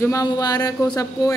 जुमा मुबारक हो सबको।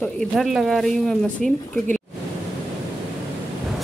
तो इधर लगा रही हूँ मैं मशीन क्योंकि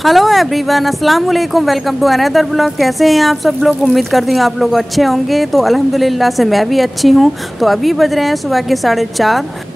हेलो एवरीवन अस्सलाम वालेकुम वेलकम टू अनदर ब्लॉग कैसे हैं आप सब लोग? उम्मीद करती हूँ आप लोग अच्छे होंगे। तो अल्हम्दुलिल्लाह से मैं भी अच्छी हूँ। तो अभी बज रहे हैं सुबह के साढ़े चार।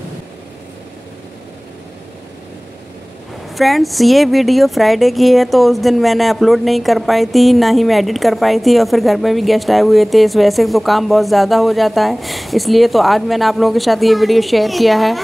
फ्रेंड्स ये वीडियो फ्राइडे की है तो उस दिन मैंने अपलोड नहीं कर पाई थी, ना ही मैं एडिट कर पाई थी, और फिर घर में भी गेस्ट आए हुए थे, इस वैसे तो काम बहुत ज़्यादा हो जाता है। इसलिए तो आज मैंने आप लोगों के साथ ये वीडियो शेयर किया है।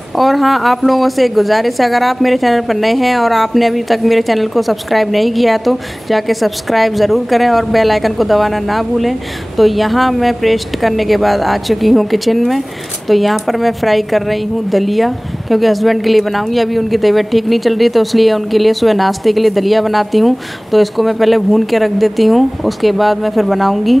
और हाँ आप लोगों से एक गुजारिश है, अगर आप मेरे चैनल पर नए हैं और आपने अभी तक मेरे चैनल को सब्सक्राइब नहीं किया तो जाके सब्सक्राइब ज़रूर करें और बेल आइकन को दबाना ना भूलें। तो यहाँ मैं पेस्ट करने के बाद आ चुकी हूँ किचन में। तो यहाँ पर मैं फ्राई कर रही हूँ दलिया, क्योंकि हस्बैंड के लिए बनाऊँगी, अभी उनकी तबीयत ठीक नहीं चल रही तो इसलिए उनके लिए सुबह नाश्ते के लिए दलिया बनाती हूँ। तो इसको मैं पहले भून के रख देती हूँ, उसके बाद मैं फिर बनाऊँगी।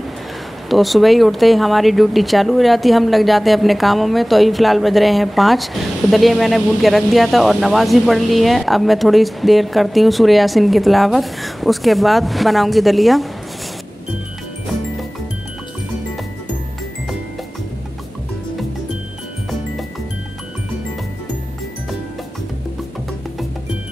तो सुबह ही उठते ही हमारी ड्यूटी चालू हो जाती है। हम लग जाते हैं अपने कामों में। तो अभी फ़िलहाल बज रहे हैं पाँच। तो दलिया मैंने भून के रख दिया था और नमाज़ भी पढ़ ली है। अब मैं थोड़ी देर करती हूँ सूर्य यासिन की तलावत। उसके बाद बनाऊँगी दलिया।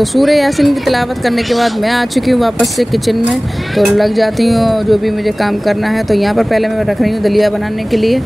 तो सूर्य यासिन की तिलावत करने के बाद मैं आ चुकी हूँ वापस से किचन में। तो लग जाती हूँ जो भी मुझे काम करना है तो यहाँ पर पहले मैं रख रही हूँ दलिया बनाने के लिए।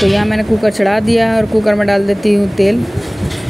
तो यहाँ मैंने कुकर चढ़ा दिया है और कुकर में डाल देती हूँ तेल।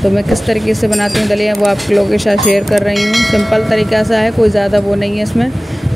तो मैं किस तरीके से बनाती हूँ दलिया, वो आप लोगों के साथ शेयर कर रही हूँ। सिंपल तरीका सा है, कोई ज़्यादा वो नहीं है इसमें।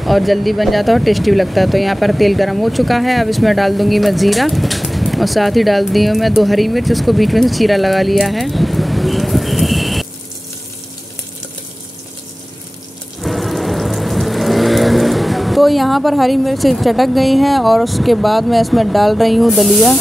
और जल्दी बन जाता है और टेस्टी भी लगता है। तो यहाँ पर तेल गर्म हो चुका है, अब इसमें डाल दूँगी मैं ज़ीरा। और साथ ही डाल दी हूँ मैं दो हरी मिर्च उसको बीच में से चीरा लगा लिया है। तो यहाँ पर हरी मिर्च चटक गई हैं और उसके बाद मैं इसमें डाल रही हूँ दलिया।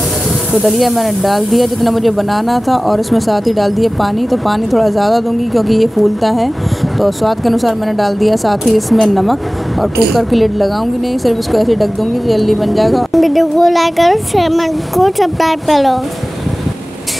तो दलिया मैंने डाल दिया, जितना मुझे बनाना था और इसमें साथ ही डाल दिए पानी। तो पानी थोड़ा ज़्यादा दूँगी क्योंकि ये फूलता है। तो स्वाद के अनुसार मैंने डाल दिया, साथ ही इसमें नमक और कुकर की लिड लगाऊँगी नहीं, सिर्फ़ इसको ऐसे ढक दूँगी, जल्दी बन जाएगा। वीडियो को लाइक करो चैनल को सब्सक्राइब करो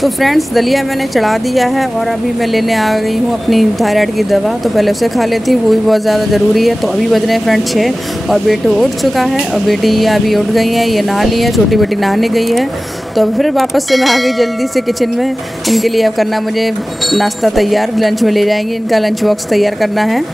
तो फ्रेंड्स दलिया मैंने चढ़ा दिया है और अभी मैं लेने आ गई हूँ अपनी थायराइड की दवा। तो पहले उसे खा लेती हूँ, वो भी बहुत ज़्यादा ज़रूरी है। तो अभी बज रहे हैं फ्रेंड छः और बेटू उठ चुका है और बेटी अभी उठ गई हैं, ये नहा ली है, छोटी बेटी नहाने गई है। तो फिर वापस से मैं आ गई जल्दी से किचन में। इनके लिए अब करना मुझे नाश्ता तैयार लंच में ले जाएँगे। इनका लंच बॉक्स तैयार करना है।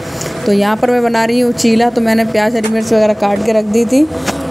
तो यहाँ पर मैं बना रही हूँ चीला। तो मैंने प्याज, हरी मिर्च वगैरह काट के रख दी थी।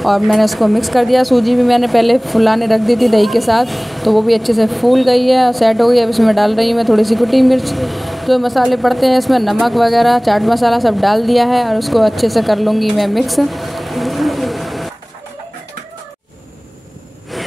और मैंने उसको मिक्स कर दिया। सूजी भी मैंने पहले फुलाने रख दी थी दही के साथ तो वो भी अच्छे से फूल गई है और सेट हो गई अब इसमें डाल रही हूँ मैं थोड़ी सी कुटी मिर्च। तो मसाले पड़ते हैं इसमें, नमक वगैरह, चाट मसाला सब डाल दिया है और उसको अच्छे से कर लूँगी मैं मिक्स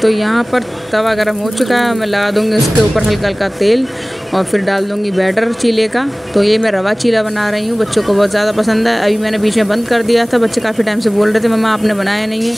तो यहाँ पर तवा गर्म हो चुका है, मैं लगा दूँगी इसके ऊपर हल्का हल्का तेल। और फिर डाल दूँगी बैटर चीले का। तो ये मैं रवा चीला बना रही हूँ, बच्चों को बहुत ज़्यादा पसंद है। अभी मैंने बीच में बंद कर दिया था, बच्चे काफ़ी टाइम से बोल रहे थे, मम्मा, आपने बनाया नहीं है।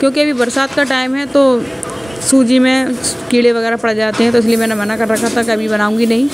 क्योंकि अभी बरसात का टाइम है तो सूजी में कीड़े वगैरह पड़ जाते हैं तो इसलिए मैंने मना कर रखा था कि अभी बनाऊँगी नहीं।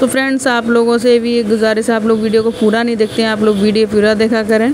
तो फ्रेंड्स, आप लोगों से भी एक गुजारिश आप लोग वीडियो को पूरा नहीं देखते हैं, आप लोग वीडियो पूरा देखा करें।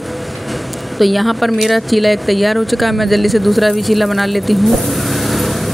तो यहाँ पर मेरा चीला एक तैयार हो चुका है, मैं जल्दी से दूसरा भी चीला बना लेती हूँ।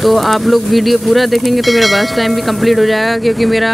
तो आप लोग वीडियो पूरा देखेंगे तो मेरा वास्ट टाइम भी कंप्लीट हो जाएगा, क्योंकि मेरा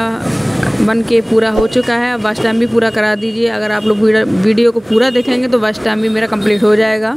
बन के पूरा हो चुका है। वास्ट टाइम भी पूरा करा दीजिए। अगर आप लोग वीडियो को पूरा देखेंगे तो वास्ट टाइम भी मेरा कंप्लीट हो जाएगा।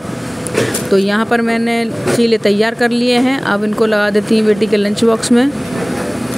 तो यहाँ पर मैंने चीले तैयार कर लिए हैं। अब इनको लगा देती हूँ बेटी के लंच बॉक्स में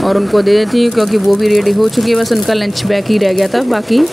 और उनको दे देती हूँ, क्योंकि वो भी रेडी हो चुकी है। बस उनका लंच बैग ही रह गया था बाकी।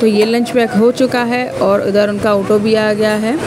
तो ये लंच बैग हो चुका है और इधर उनका ऑटो भी आ गया है।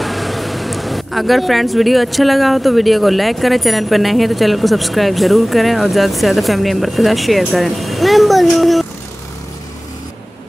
अगर फ्रेंड्स वीडियो अच्छा लगा हो तो वीडियो को लाइक करें चैनल पर नए हैं तो चैनल को सब्सक्राइब ज़रूर करें और ज़्यादा से ज़्यादा फैमिली मेंबर के साथ शेयर करें।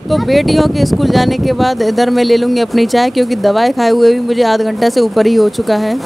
तो बेटियों के स्कूल जाने के बाद इधर मैं ले लूँगी अपनी चाय क्योंकि दवाई खाए हुए भी मुझे आधा घंटा से ऊपर ही हो चुका है।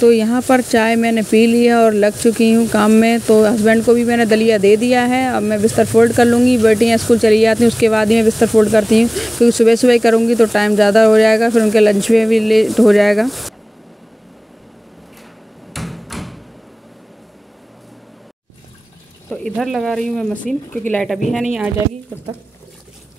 तो यहाँ पर चाय मैंने पी ली है और लग चुकी हूँ काम में। तो हस्बैंड को भी मैंने दलिया दे दिया है। अब मैं बिस्तर फोल्ड कर लूँगी। बेटियाँ स्कूल चली जाती हैं, उसके बाद ही मैं बिस्तर फोल्ड करती हूँ। क्योंकि सुबह सुबह ही करूँगी तो टाइम ज़्यादा हो जाएगा, फिर उनके लंच में भी लेट हो जाएगा। तो इधर लगा रही हूँ मैं मशीन, क्योंकि लाइट अभी है नहीं, आ जाएगी तब तक।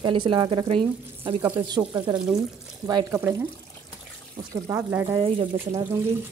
पहले से लगा के रख रही हूँ। अभी कपड़े सोख करके रख दूँगी। वाइट कपड़े हैं। उसके बाद लाइट आ जाएगी जब मैं चला दूँगी।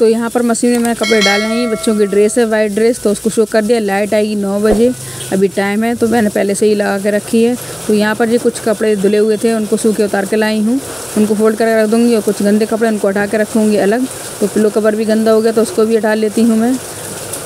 तो यहाँ पर मशीन में मैंने कपड़े डाले हैं। बच्चों की ड्रेस है, वाइट ड्रेस तो उसको शो कर दिया। लाइट आएगी नौ बजे। अभी टाइम है तो मैंने पहले से ही लगा के रखी है। तो यहाँ पर जो कुछ कपड़े धुले हुए थे, उनको सूखे उतार के लाई हूँ। उनको फोल्ड करके रख दूँगी और कुछ गंदे कपड़े उनको हटा के रखूँगी अलग। तो पिलो कवर भी गंदा हो गया तो उसको भी हटा लेती हूँ मैं।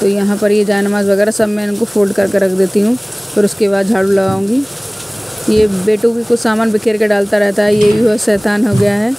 तो यहाँ पर ये जायनमाज वगैरह सब मैं इनको फोल्ड करके रख देती हूँ। फिर उसके बाद झाड़ू लगाऊँगी। ये बेटू भी कुछ सामान बिखेर के डालता रहता है, ये भी शैतान हो गया है।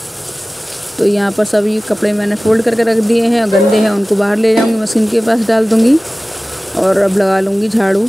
तो यहाँ पर सभी कपड़े मैंने फोल्ड करके रख दिए हैं और गंदे हैं, उनको बाहर ले जाऊँगी, मशीन के पास डाल दूँगी और अब लगा लूँगी झाड़ू।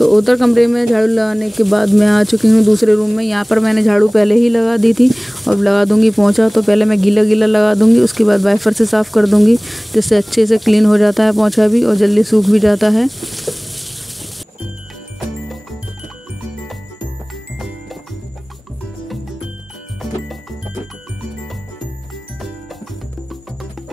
तो उधर कमरे में झाड़ू लगाने के बाद मैं आ चुकी हूँ दूसरे रूम में। यहाँ पर मैंने झाड़ू पहले ही लगा दी थी। और लगा दूँगी पहुँचा तो पहले मैं गीला गीला लगा दूँगी, उसके बाद वाइफर से साफ़ कर दूँगी, जिससे अच्छे से क्लीन हो जाता है पहुँचा भी और जल्दी सूख भी जाता है।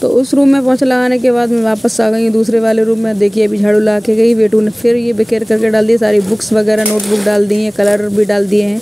तो उस रूम में पोछा लगाने के बाद मैं वापस आ गई, दूसरे वाले रूम में देखिए अभी झाड़ू लगा के गई, बेटू ने फिर ये बिखेर करके डाल दिए, सारी बुक्स वगैरह नोटबुक डाल दी हैं कलर भी डाल दिए हैं।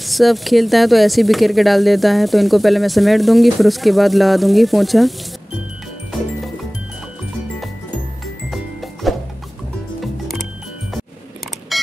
सब खेलता है तो ऐसे ही बिखेर के डाल देता है तो इनको पहले मैं समेट दूँगी, फिर उसके बाद लगा दूँगी पोछा।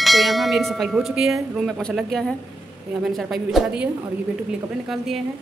तो यहाँ मेरी सफ़ाई हो चुकी है, रूम में पोछा लग गया है। तो यहाँ मैंने चारपाई भी बिछा दी है और ये बेटू के लिए कपड़े निकाल दिए हैं।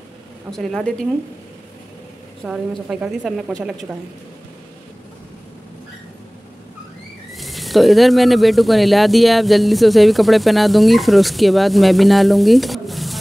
और उसे नहला देती हूँ। सारी में सफ़ाई कर दी सब में पोछा लग चुका है। तो इधर मैंने बेटू को नहला दिया अब जल्दी से उसे भी कपड़े पहना दूँगी, फिर उसके बाद मैं भी नहा लूँगी।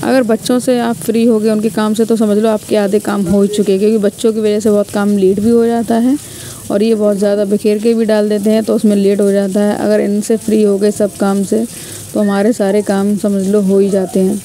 अगर बच्चों से आप फ्री हो गए, उनके काम से तो समझ लो आपके आधे काम हो ही चुके क्योंकि बच्चों की वजह से बहुत काम लेट भी हो जाता है, और ये बहुत ज़्यादा बिखेर के भी डाल देते हैं तो उसमें लेट हो जाता है। अगर इनसे फ्री हो गए सब काम से तो हमारे सारे काम समझ लो हो ही जाते हैं।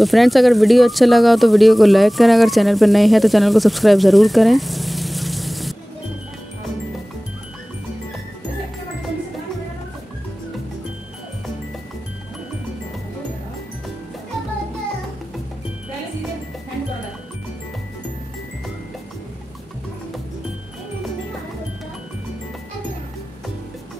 तो फ्रेंड्स अगर वीडियो अच्छा लगा तो वीडियो को लाइक करें। अगर चैनल पर नए हैं तो चैनल को सब्सक्राइब ज़रूर करें।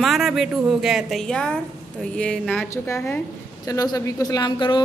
हमारा बेटू हो गया है तैयार तो ये नहा चुका है। चलो सभी को सलाम करो।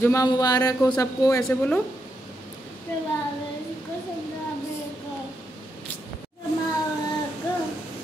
जुमा मुबारक हो सबको ऐसे बोलो।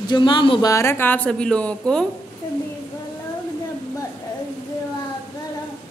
जुमा मुबारक आप सभी लोगों को।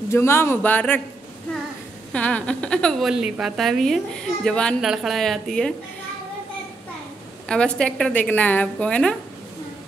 जुमा मुबारक। हाँ। बोल नहीं पाता अभी है जवान लड़खड़ा जाती है। अब बस ट्रैक्टर देखना है आपको, है ना?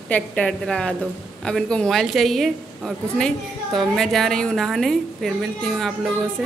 ट्रैक्टर दिला दो। अब इनको मोबाइल चाहिए और कुछ नहीं। तो अब मैं जा रही हूँ नहाने, फिर मिलती हूँ आप लोगों से।